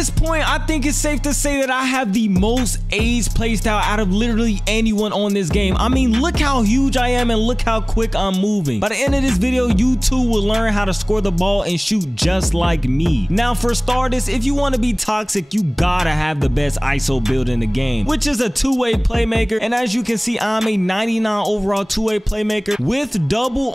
this point, I think it's safe to say that I have the most A's playstyle out of literally anyone on this game. I mean, look how huge I am and look how quick I'm moving. By the end of this video, you too will learn how to score the ball and shoot just like me. Now, for starters, if you want to be toxic, you gotta have the best ISO build in the game, which is a two-way playmaker. And as you can see, I'm a 99 overall two-way playmaker with double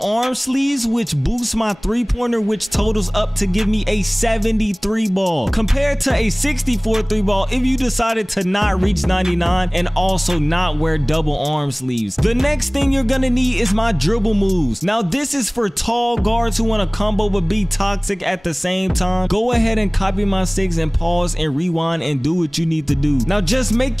arm sleeves, which boosts my three-pointer, which totals up to give me a 73 ball. Compared to a 64 three ball, if you decided to not reach 99 and also not wear double arm sleeves. The next thing you're gonna need is my dribble moves. Now, this is for tall guards who want to combo but be toxic at the same time. Go ahead and copy my six and pause and rewind and do what you need to do. Now, just make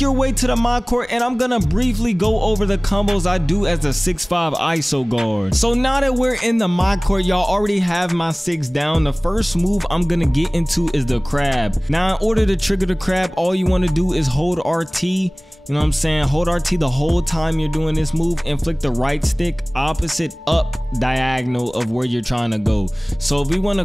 your way to the mod court and I'm gonna briefly go over the combos I do as a 6'5 ISO guard. So now that we're in the mod court, y'all already have my six down. The first move I'm gonna get into is the crab. Now, in order to trigger the crab, all you wanna do is hold RT you know what I'm saying? Hold RT the whole time you're doing this move and flick the right stick opposite up diagonal of where you're trying to go. So if we want to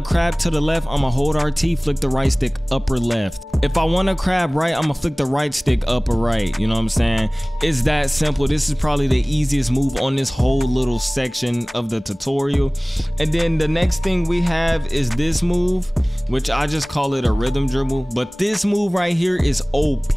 crab to the left, I'm gonna hold RT, flick the right stick upper left. If I want to crab right, I'm gonna flick the right stick up or right. You know what I'm saying? It's that simple. This is probably the easiest move on this whole little section of the tutorial. And then the next thing we have is this move, which I just call it a rhythm dribble. But this move right here is OP.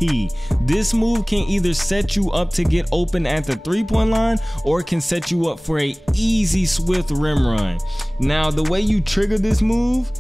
This move can either set you up to get open at the three point line or it can set you up for a easy swift rim run. Now, the way you trigger this move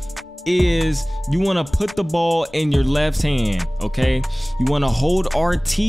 is you want to put the ball in your left hand, okay? You want to hold RT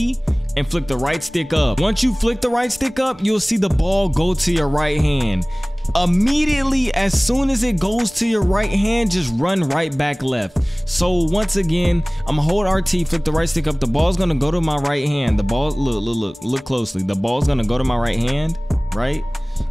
and flick the right stick up. Once you flick the right stick up, you'll see the ball go to your right hand. Immediately as soon as it goes to your right hand just run right back left. So once again i'm gonna hold rt flick the right stick up. The ball's gonna go to my right hand. The ball look look look look closely. The ball's gonna go to my right hand right?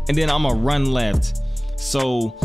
And then i'm gonna run left. So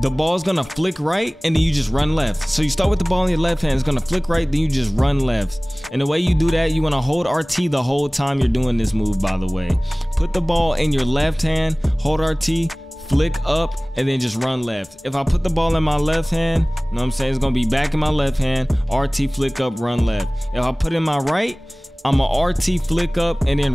the ball's gonna flick right and then you just run left. So you start with the ball in your left hand, it's gonna flick right, then you just run left. And the way you do that, you wanna hold RT the whole time you're doing this move, by the way. Put the ball in your left hand, hold RT, flick up and then just run left. If I put the ball in my left hand, you know what I'm saying? It's gonna be back in my left hand, RT flick up, run left. If I put in my right, I'm a RT flick up and then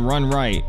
run right.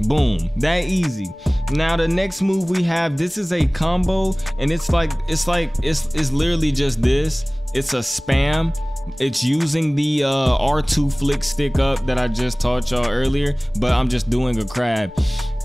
Boom, that easy. Now the next move we have, this is a combo and it's like, it's like, it's, it's literally just this. It's a spam it's using the uh, R2 flick stick up that I just taught y'all earlier, but I'm just doing a crab.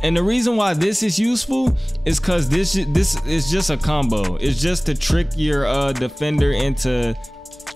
And the reason why this is useful is because this this is just a combo. It's just to trick your uh, defender into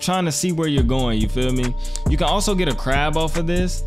trying to see where you're going. You feel me? You can also get a crab off of this.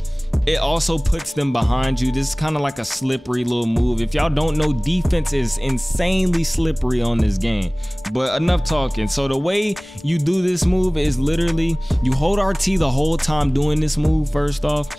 It also puts them behind you. This is kind of like a slippery little move. If y'all don't know, defense is insanely slippery on this game. But enough talking. So the way you do this move is literally you hold RT the whole time doing this move first off,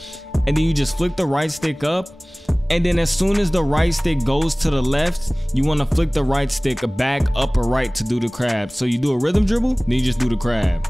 and then you just flick the right stick up and then as soon as the right stick goes to the left, you want to flick the right stick back up or right to do the crab. So you do a rhythm dribble, then you just do the crab.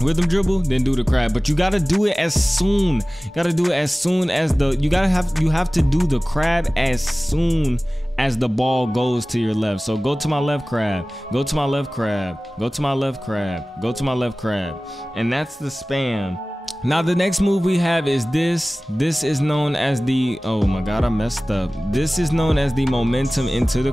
Rhythm dribble, then do the crab. But you gotta do it as soon. You gotta do it as soon as the you gotta have you have to do the crab as soon as the ball goes to your left. So go to my left crab, go to my left crab, go to my left crab, go to my left crab. And that's the spam. Now the next move we have is this. This is known as the, oh my God, I messed up. This is known as the momentum into the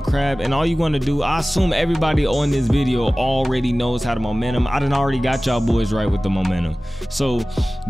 crab. And all you want to do, I assume everybody on this video already knows how to momentum. I done already got y'all boys right with the momentum. So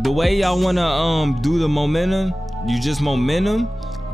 the way y'all want to um do the momentum, you just momentum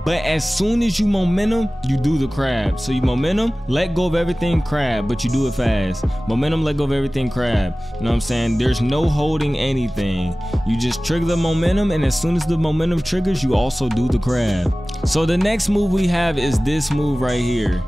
but as soon as you momentum, you do the crab. So you momentum, let go of everything crab, but you do it fast. Momentum, let go of everything crab. You know what I'm saying? There's no holding anything. You just trigger the momentum, and as soon as the momentum triggers, you also do the crab. So the next move we have is this move right here.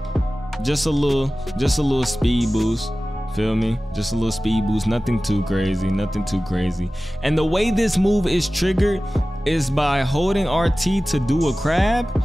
Just a little, just a little speed boost. Feel me? Just a little speed boost, nothing too crazy, nothing too crazy. And the way this move is triggered is by holding RT to do a crab.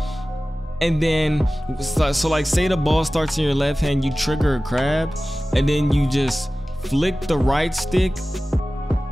And then, so like say the ball starts in your left hand, you trigger a crab, and then you just flick the right stick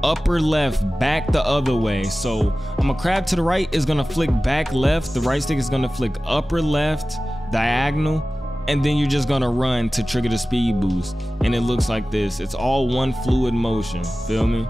upper left back the other way so i'm a crab to the right is gonna flick back left the right stick is gonna flick upper left diagonal and then you're just gonna run to trigger the speed boost. And it looks like this. It's all one fluid motion. Feel me?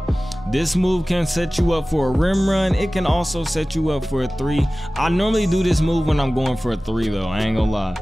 This move can set you up for a rim run. It can also set you up for a three. I normally do this move when i'm going for a three though. I ain't gonna lie.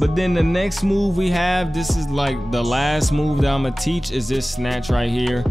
But then the next move we have this is like the last move that i'm gonna teach is this snatch right here.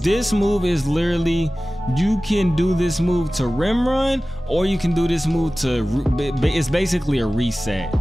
This move is literally you can do this move to rim run or you can do this move to it's basically a reset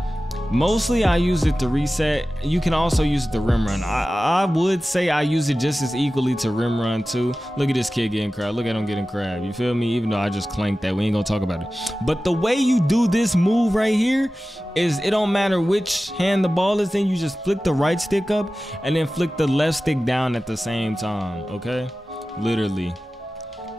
Mostly I use it to reset. You can also use it to rim run. I, I would say I use it just as equally to rim run too. Look at this kid getting crab. Look at him getting crab. You feel me? Even though I just clanked that. We ain't gonna talk about it. But the way you do this move right here is it don't matter which hand the ball is in. You just flick the right stick up and then flick the left stick down at the same time. Okay? Literally.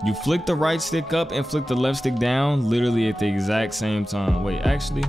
You flick the right stick up and flick the left stick down literally at the exact same time. Wait, actually.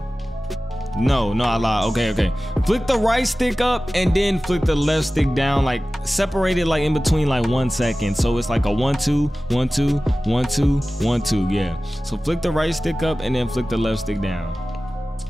No, no, I lied. Okay, okay. Flick the right stick up and then flick the left stick down, like separate it like in between like one second. So it's like a one, two, one, two, one, two, one, two. Yeah. So flick the right stick up and then flick the left stick down.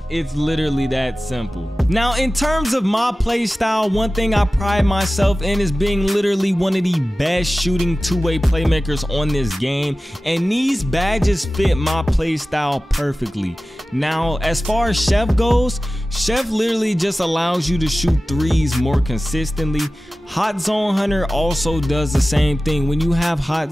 It's literally that simple. Now, in terms of my play style, one thing I pride myself in is being literally one of the best shooting two-way playmakers on this game, and these badges fit my play style perfectly. Now, as far as Chef goes, Chef literally just allows you to shoot threes more consistently. Hot Zone Hunter also does the same thing. When you have hot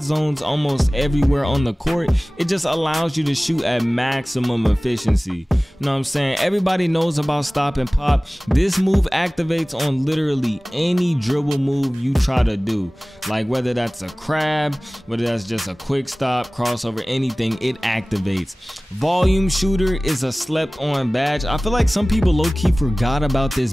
zones almost everywhere on the court, it just allows you to shoot at maximum efficiency. You know what I'm saying? Everybody knows about stop and pop. This move activates on literally any dribble move you try to do. Like whether that's a crab, whether that's just a quick stop, crossover, anything, it activates. Volume shooter is a slept on badge. I feel like some people low key forgot about this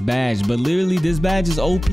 badge, but literally this badge is OP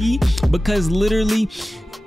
because literally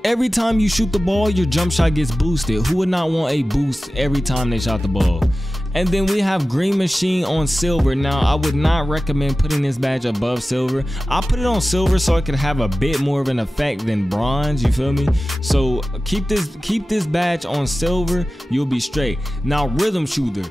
every time you shoot the ball, your jump shot gets boosted. Who would not want a boost every time they shot the ball? And then we have Green Machine on silver. Now, I would not recommend putting this badge above silver. I put it on silver so it could have a bit more of an effect than bronze, you feel me? So keep this keep this badge on silver, you'll be straight. Now, Rhythm Shooter.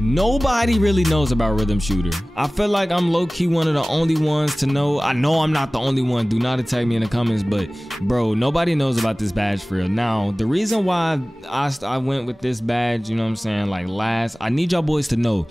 Nobody really knows about Rhythm Shooter. I feel like I'm low-key one of the only ones to know. I know I'm not the only one. Do not attack me in the comments, but bro, nobody knows about this badge for real. Now, the reason why I, I went with this badge, you know what I'm saying, like last, I need y'all boys to know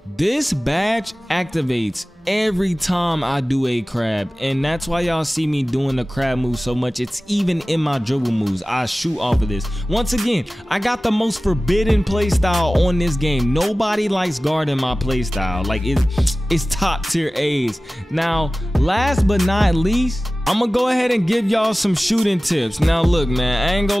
this badge activates every time I do a crab and that's why y'all see me doing the crab move so much. It's even in my dribble moves. I shoot off of this. Once again I got the most forbidden playstyle on this game. Nobody likes guarding my playstyle. Like it's it's top tier A's. Now last but not least I'm gonna go ahead and give y'all some shooting tips now look man I ain't gonna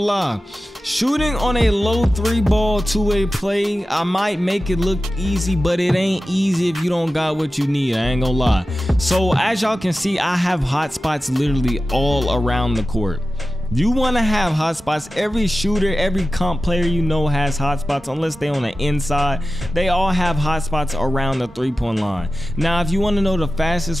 lie Shooting on a low three ball two-way play, I might make it look easy, but it ain't easy if you don't got what you need. I ain't gonna lie. So as y'all can see, I have hot spots literally all around the court. You want to have hotspots. Every shooter, every comp player you know has hotspots unless they on the inside. They all have hotspots around the three-point line. Now, if you want to know the fastest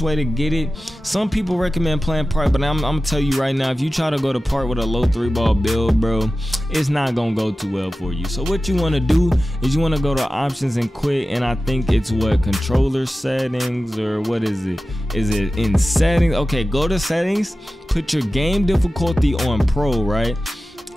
way to get it, some people recommend playing park, but I'm, I'm going to tell you right now, if you try to go to park with a low three-ball build, bro, it's not going to go too well for you. So what you want to do is you want to go to options and quit, and I think it's what, controller settings, or what is it? Is it in settings? Okay, go to settings put your game difficulty on pro, right?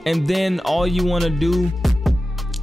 And then all you want to do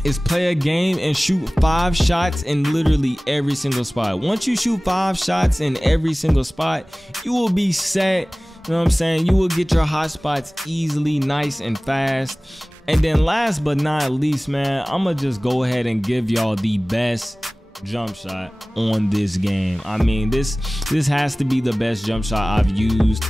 is play a game and shoot five shots in literally every single spot. Once you shoot five shots in every single spot, you will be set. You know what I'm saying? You will get your hot spots easily, nice and fast. And then last but not least, man, I'm gonna just go ahead and give y'all the best jump shot on this game. I mean, this this has to be the best jump shot I've used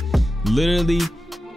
literally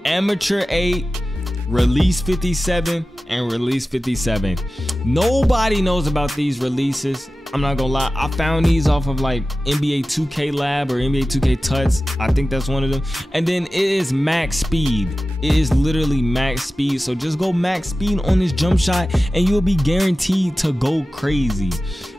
amateur 8 release 57 and release 57 nobody knows about these releases i'm not gonna lie i found these off of like nba 2k lab or nba 2k tuts i think that's one of them and then it is max speed it is literally max speed so just go max speed on this jump shot and you'll be guaranteed to go crazy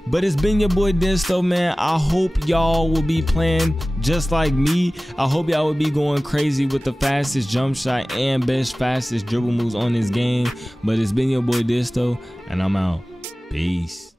but it's been your boy Disto, man. I hope y'all will be playing just like me. I hope y'all will be going crazy with the fastest jump shot and best fastest dribble moves on this game. But it's been your boy Disto, and I'm out. Peace.